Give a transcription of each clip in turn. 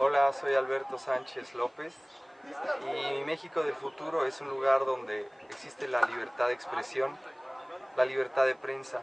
Hola, soy Alberto Sánchez López y México del futuro es un lugar donde existe la libertad de expresión, la libertad de prensa.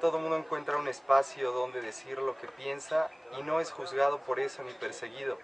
Todo mundo encuentra un espacio donde decir lo que piensa y no es juzgado por eso ni perseguido.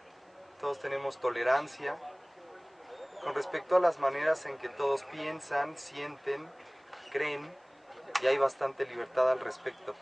Todos tenemos tolerancia con respecto a las maneras en que todos piensan, sienten, creen y hay bastante libertad al respecto.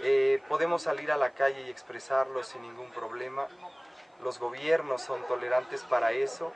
Eh, podemos salir a la calle y expresarlo sin ningún problema. Los gobiernos son tolerantes para eso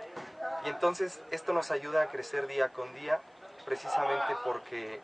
y entonces esto nos ayuda a crecer día con día precisamente porque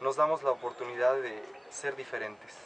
nos damos la oportunidad de ser diferentes.